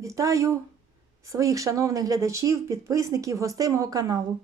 Вітаю своїх шановних глядачів, підписників, гостей мого каналу.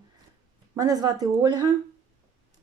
Мене звати Ольга,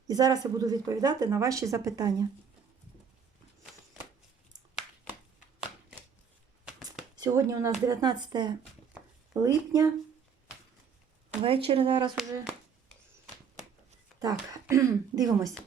і зараз я буду відповідати на ваші запитання. Сьогодні у нас 19 липня. Вечір зараз уже. Так, дивимось.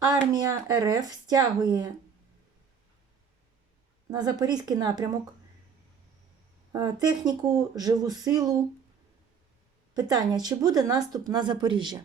Армія РФ стягує на Запорізький напрямок е, техніку, живу силу. Питання, чи буде наступ на Запоріжжя?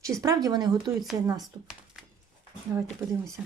Чи справді вони готують цей наступ? Давайте подивимося.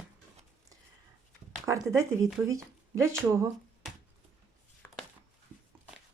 Карти, дайте відповідь. Для чого?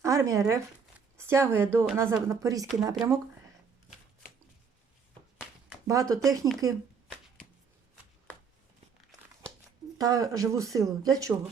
Армія РФ стягує до, на Запорізький напрямок багато техніки та живу силу. Для чого?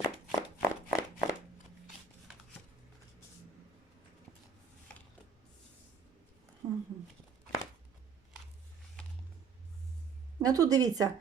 Ну тут дивіться,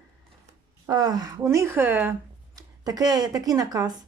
у них е, таке, такий наказ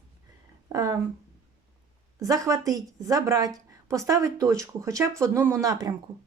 е, захватить, забрати, поставити точку хоча б в одному напрямку.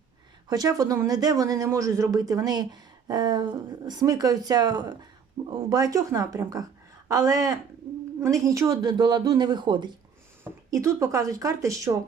Хоча б в одному, ніде вони не можуть зробити. Вони е, смикаються в багатьох напрямках, але у них нічого до, ладу не виходить. І тут показують карти, що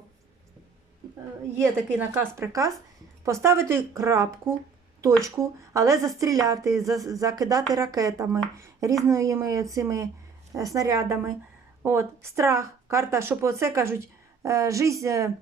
е, є такий наказ-приказ поставити крапку, точку, але застріляти, закидати ракетами, різними цими е, снарядами. От, страх, карта, щоб оце кажуть, е, е,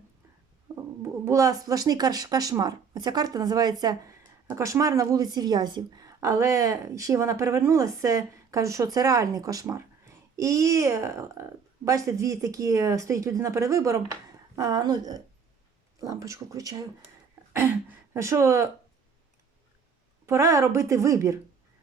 була сплошний кошмар. Оця карта називається Кошмар на вулиці В'язів. Але ще й вона перевернулася, це кажуть, що це реальний кошмар. І е, бачите, дві такі е, стоїть людина перед вибором. А, ну, лампочку включаю. Що пора робити вибір.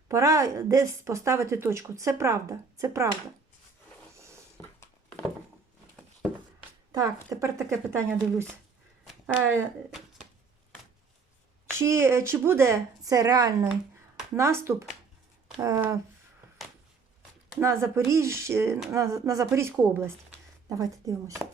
Пора десь поставити точку. Це правда, це правда. Так, тепер таке питання дивлюсь. Е, Чи, чи буде це реальний наступ на, Запоріж, на, на Запорізьку область? Давайте дивимося.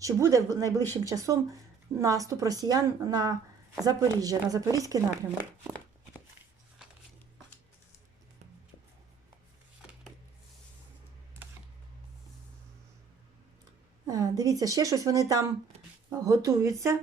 Чи буде найближчим часом наступ росіян на Запоріжжя, на Запорізький напрямок? Е, Дивіться, ще щось вони там готуються.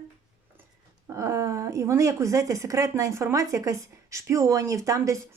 Е, І вони якусь, знаєте, секретна інформація, якась шпіонів, там десь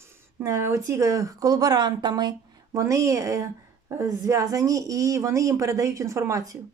е, оці колаборантами, вони е, е, зв'язані і вони їм передають інформацію.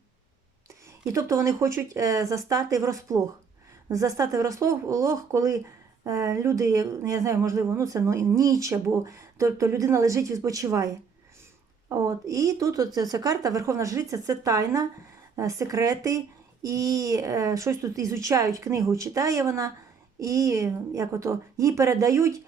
І тобто вони хочуть е, застати врозплох. Застати врозплох, коли люди, я знаю, можливо, ну це ну, ніч, або тобто людина лежить, відпочиває. От. І тут оце, ця карта Верховна Жриця це тайна, секрети, і щось тут ізучають, книгу читає вона, і як ото, їй передають,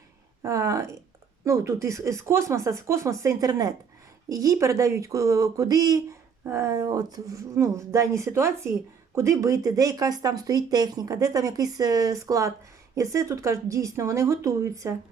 ну тут із, із космоса, космос це інтернет. Їй передають куди, е, от, ну, в даній ситуації, куди бити, де якась там стоїть техніка, де там якийсь е, склад. І це тут кажуть, дійсно, вони готуються.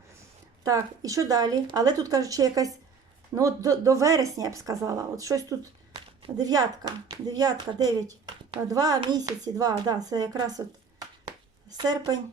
Так, і що далі? Але тут кажуть, що якась Ну, от до, до вересня, я б сказала. От щось тут дев'ятка, дев'ятка, дев'ять, два місяці, два, да, це якраз от серпень,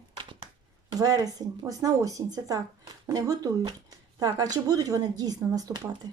вересень, ось на осінь, це так. Вони готують. Так, а чи будуть вони дійсно наступати?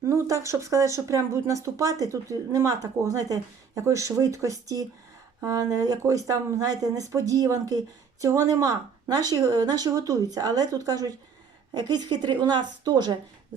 Ну, так, щоб сказати, що прям будуть наступати, тут нема такого, знаєте, якоїсь швидкості, якоїсь там, знаєте, несподіванки. Цього нема. Наші, е, наші готуються, але тут кажуть, якийсь хитрий, у нас теж,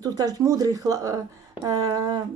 тут кажуть, мудрий е, е,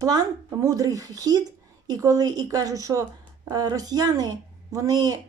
план, мудрий хід, і коли і кажуть, що е, росіяни, вони,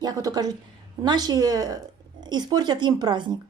як ото кажуть, наші е, іспортять їм праздник.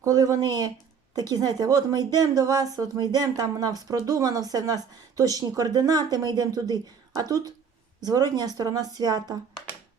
Коли вони такі, знаєте, от ми йдемо до вас, от ми йдемо, там у нас продумано, все в нас точні координати, ми йдемо туди. А тут зворотня сторона свята,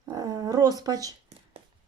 е, розпач,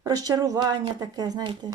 розчарування таке, знаєте.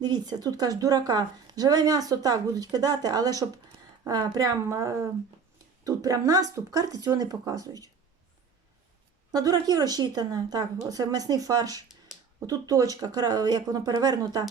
Дивіться, тут кажуть, дурака. Живе м'ясо так будуть кидати, але щоб е, прям, е, тут прям наступ, карти цього не показують. На дураків розчитане. Так, оце м'ясний фарш. Отут точка, як воно перевернута,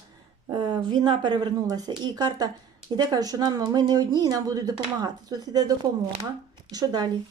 е, війна перевернулася. І карта іде, каже, що нам ми не одні, і нам будуть допомагати. Тут йде допомога. І що далі?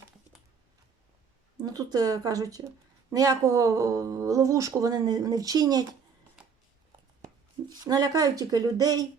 Ну тут е, кажуть, ніякого е, ловушку вони не, не вчинять. Налякають тільки людей.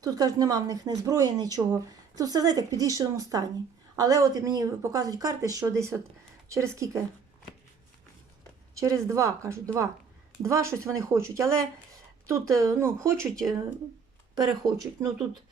Тут кажуть, нема в них ні зброї, нічого. Тут все знаєте, як в підвішеному стані. Але от мені показують карти, що десь от через скільки? Через два, кажуть, два. Два щось вони хочуть. Але тут, е, ну, хочуть, е, перехочуть. Ну тут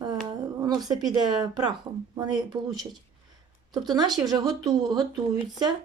е, воно все піде прахом. Вони получать. Тобто наші вже готу, готуються.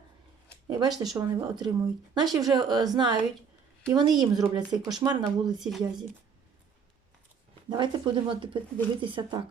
І бачите, що вони отримують. Наші вже е, знають, і вони їм зроблять цей кошмар на вулиці В'язі. Давайте будемо дивитися так.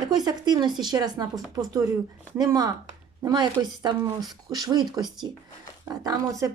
Якоїсь активності, ще раз повторюю, нема. Нема якоїсь там швидкості, там оце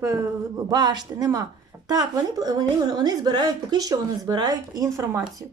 башти, нема. Так, вони, вони, вони збирають, поки що вони збирають інформацію.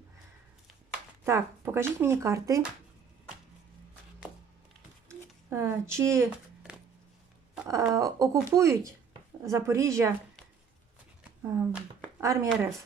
Так, покажіть мені карти. Е, Чи е, окупують Запоріжжя е, армія РФ?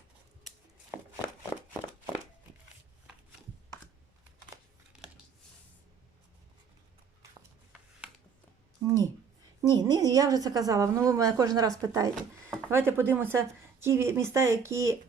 Ні. Ні, ні, я вже це казала, ну ви мене кожен раз питаєте. Давайте подивимося ті міста, які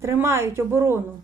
тримають оборону.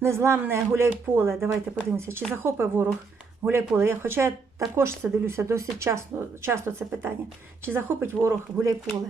Незламне гуляйполе. Давайте подивимося, чи захопить ворог гуляйполе. Я, хоча я також це дивлюся досить часто, часто це питання. Чи захопить ворог гуляйполе?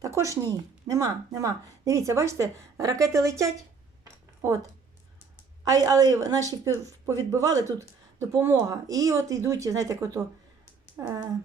Також ні, нема, нема. Дивіться, бачите, ракети летять. От. А, але наші повідбивали тут допомога. І от йдуть, знаєте, як ото. Е,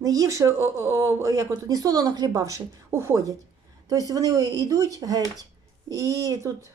не ївши, о, о, як ото, ні солоно хлібавши, уходять. Тобто вони йдуть геть, і тут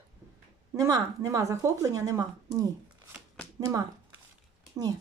нема, нема захоплення, нема. Ні. Нема. Ні.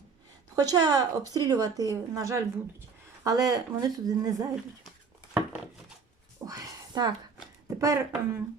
Хоча обстрілювати, на жаль, будуть. Але вони туди не зайдуть. Ой, так, тепер. ем,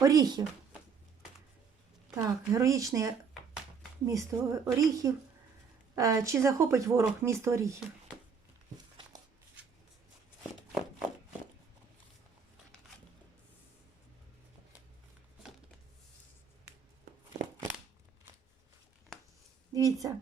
Оріхів. Так, героїчне місто Оріхів. Е, Чи захопить ворог місто Оріхів? Дивіться.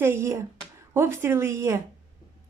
Руйнація є, обстріли є.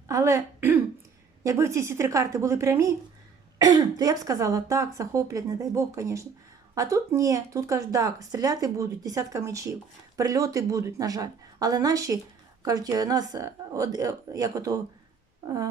Але якби ці всі три карти були прямі, то я б сказала, так, захоплять, не дай Бог, звісно. А тут ні, тут кажуть, так, стріляти будуть, десятка мечів, прильоти будуть, на жаль. Але наші кажуть, е, нас, е, е, як ото,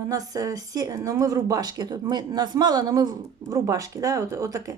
нас ну, ми в рубашки. Тут ми, нас мало, але ми в рубашки. Да, от, отаке.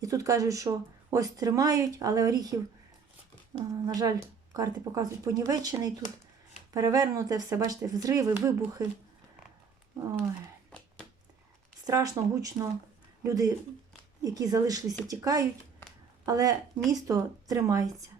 І тут кажуть, що ось тримають, але оріхів, на жаль, карти показують понівечений тут. Перевернуте все, бачите, взриви, вибухи. Ой страшно, гучно. Люди, які залишилися, тікають, але місто тримається.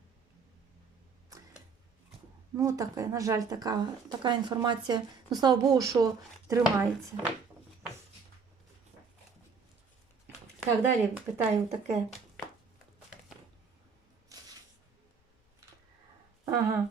Ну, таке, на жаль, така, така інформація. Ну, слава Богу, що тримається. Так, далі питаю таке. Ага.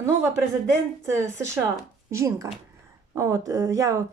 Нова президент е, США, жінка. От, е, я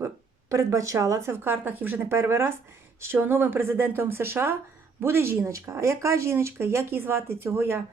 передбачала це в картах і вже не перший раз, що новим президентом США буде жіночка. А яка жіночка, як її звати, цього я.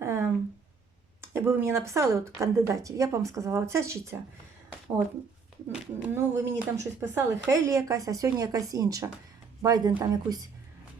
Ем, якби ви мені написали от, кандидатів, я б вам сказала, оця чи ця. От. Ну, ви мені там щось писали, Хелі якась, а сьогодні якась інша. Байден там якусь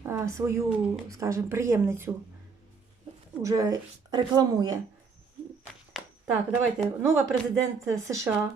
а, свою, скажімо, приємницю вже рекламує. Так, давайте. Нова президент США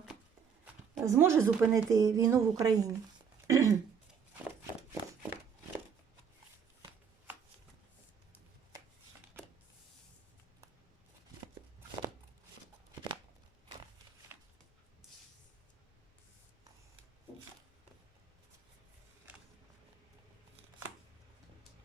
зможе зупинити війну в Україні.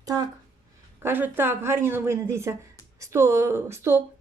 Так, Кажуть, так, гарні новини. Дивіться, сто, стоп,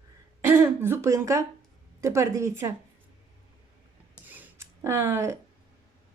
зупинка. Тепер дивіться. Е,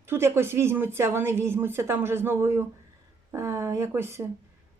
Тут якось візьмуться, вони візьмуться, там уже з новою е, якось.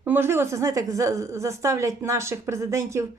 Ну, можливо, це знаєте, як заставлять наших президентів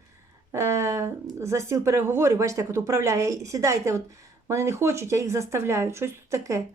е, за стіл переговорів, бачите, як от управляє. Сідайте, от вони не хочуть, а їх заставляють. Щось тут таке.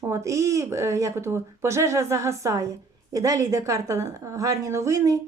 От, і як от, пожежа загасає. І далі йде карта гарні новини,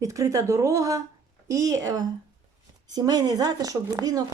відкрита дорога і сімейний затишок, будинок,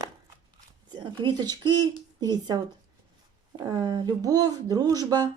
квіточки. Дивіться, от, е, любов, дружба.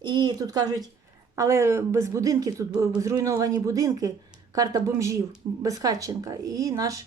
І тут кажуть, але без будинків, тут зруйновані будинки, карта бомжів, безхатченка. І наш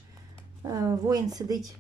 е, воїн сидить.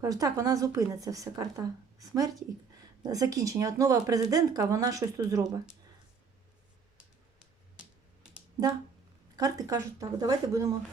Каже, так, вона зупиниться все, карта смерті. Закінчення. От нова президентка, вона щось тут зробить. Да, карти кажуть так. Давайте будемо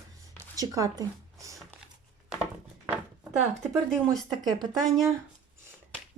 чекати. Так, тепер дивимось таке питання.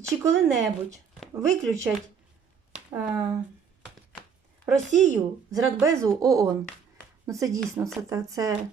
Чи коли-небудь виключать е, Росію з Радбезу ООН? Ну, це дійсно, це, та- це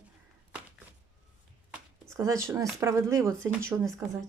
сказати, що несправедливо, це нічого не сказати.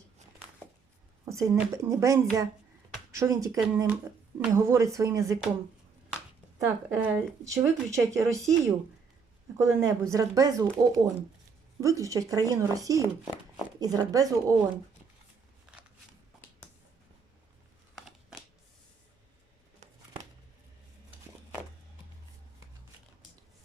Оцей Неб- Небензя, що він тільки не, не говорить своїм язиком. Так, е, чи виключать Росію коли-небудь з Радбезу ООН? Виключать країну Росію із Радбезу ООН.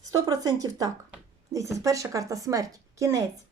Сто процентів так. Дивіться, перша карта смерть, кінець.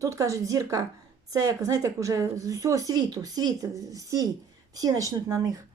Тут кажуть, зірка, це як, знаєте, як уже з усього світу, світ, всі, всі почнуть на них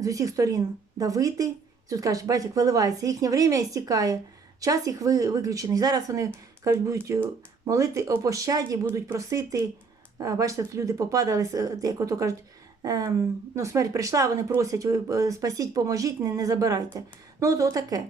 з усіх сторін давити. Тут кажуть, бачите, як виливається, їхнє время істікає, час їх ви- виключений. Зараз вони кажуть, будуть е, молити о пощаді, будуть просити. Бачите, тут люди попадали, як ото кажуть, ем, ну, смерть прийшла, вони просять, «Ой, е, спасіть, поможіть, не, не забирайте. Ну, от отаке.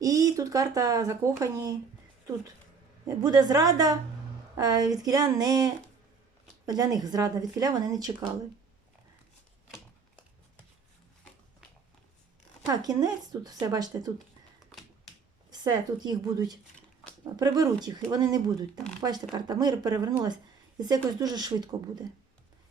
І тут карта закохані. Тут буде зрада, від не для них зрада, від вони не чекали. Так, кінець, тут все, бачите, тут все, тут їх будуть, приберуть їх, і вони не будуть там. Бачите, карта мир перевернулась, і це якось дуже швидко буде.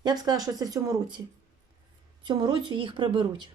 Я б сказала, що це в цьому році. В цьому році їх приберуть.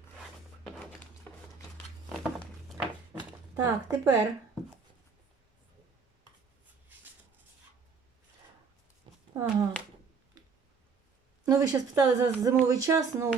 Так, тепер. Ага. Ну, ви зараз питали за зимовий час, ну,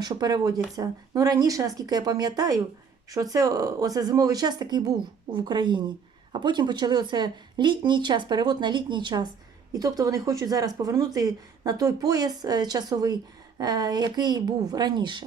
що переводяться. Ну, раніше, наскільки я пам'ятаю, що це оце зимовий час такий був в Україні. А потім почали оце літній час, перевод на літній час. І тобто вони хочуть зараз повернути на той пояс е, часовий, е, який був раніше.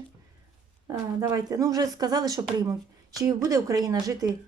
Е, Давайте. Ну, вже сказали, що приймуть. Чи буде Україна жити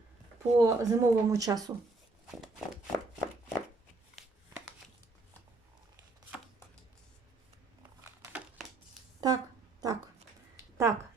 по зимовому часу? Так, так, так.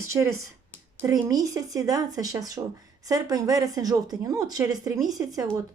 Ось через три місяці, да, це зараз що? Серпень, вересень, жовтень. Ну, от через три місяці, от,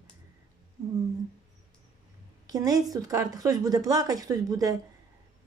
кінець тут карта. Хтось буде плакати, хтось буде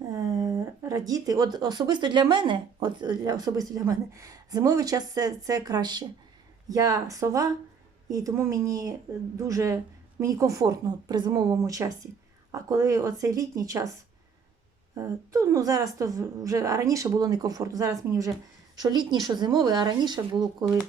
е, радіти. От особисто для мене, от для, особисто для мене, зимовий час це, це краще. Я сова, і тому мені дуже мені комфортно при зимовому часі. А коли оцей літній час, е, то ну, зараз то вже а раніше було некомфортно. Зараз мені вже що літній, що зимовий, а раніше було, коли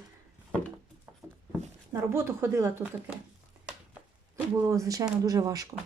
на роботу ходила, то таке. То було, звичайно, дуже важко.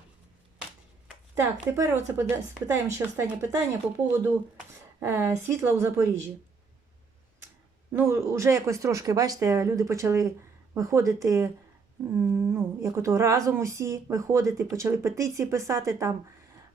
Так, тепер оце спитаємо ще останнє питання по поводу е, світла у Запоріжжі. Ну, вже якось трошки, бачите, люди почали виходити, ну, як ото разом усі виходити, почали петиції писати там,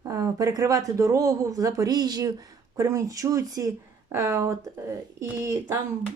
е, перекривати дорогу в Запоріжжі, в Кременчуці. Е, От, е, і там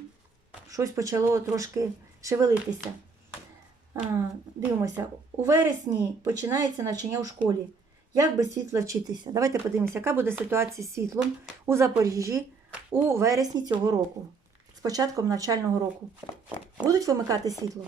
щось почало трошки шевелитися. Дивимося, у вересні починається навчання у школі. Як без світла вчитися? Давайте подивимося, яка буде ситуація з світлом у Запоріжжі у вересні цього року, з початком навчального року. Будуть вимикати світло?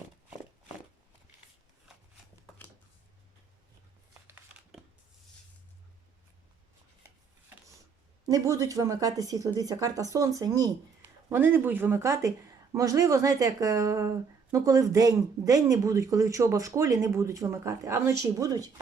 Не будуть вимикати світло. Дивіться, карта сонця. Ні. Вони не будуть вимикати. Можливо, знаєте, як е, ну, коли в день, в день не будуть, коли учоба в школі не будуть вимикати, а вночі будуть.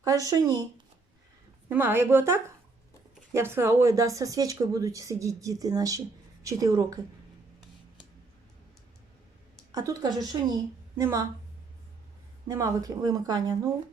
Каже, що ні. Нема. Якби отак, я б сказала, ой, да, со свічкою будуть сидіти діти наші, вчити уроки. А тут каже, що ні, нема. Нема вимикання. Ну.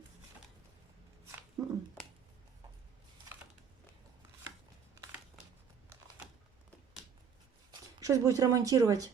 Щось будуть ремонтувати.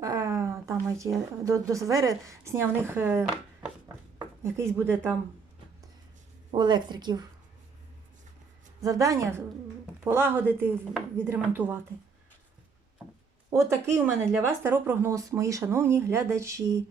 Е, там эти, до, до вересня в них е, якийсь буде там у електриків завдання полагодити, відремонтувати. От у мене для вас старопрогноз, мої шановні глядачі.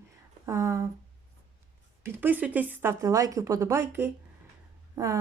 Підписуйтесь, ставте лайки, вподобайки,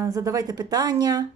задавайте питання,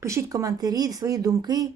пишіть коментарі, свої думки.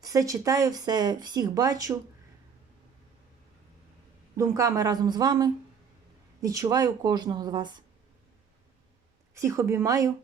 Все читаю, все, всіх бачу. Думками разом з вами відчуваю кожного з вас. Всіх обіймаю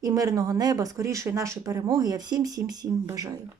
і мирного неба, скорішої нашої перемоги. Я всім, всім, всім бажаю.